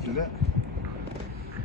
şekilde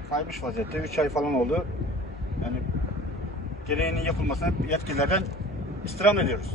kaymış vaziyette. 3 ay falan oldu. Yani gereğinin yapılmasını yetkililerden istirham ediyoruz.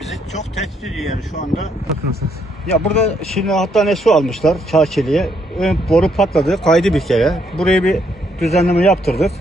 Bizi çok tehdit ediyor yani şu anda. Bakıyorsunuz. Ya burada şimdi hatta su almışlar Çağçeli'ye. Ön boru patladı, kaydı bir kere. Buraya bir düzenleme yaptırdık.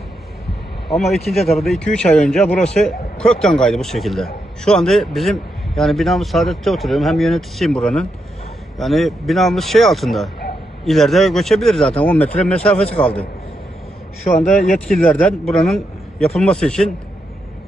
Ama ikinci etapta 2-3 ay önce burası kökten kaydı bu şekilde. Şu anda bizim yani binamız Saadet'te oturuyorum. Hem yöneticisiyim buranın. Yani binamız şey altında. İleride göçebilir zaten. 10 metre mesafesi kaldı. Şu anda yetkililerden buranın yapılması için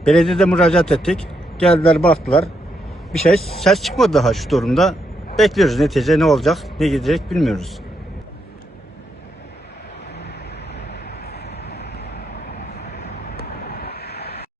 belediyede müracaat ettik. Geldiler baktılar. Bir şey ses çıkmadı daha şu durumda. Bekliyoruz netice ne olacak ne gidecek bilmiyoruz.